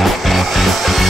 Música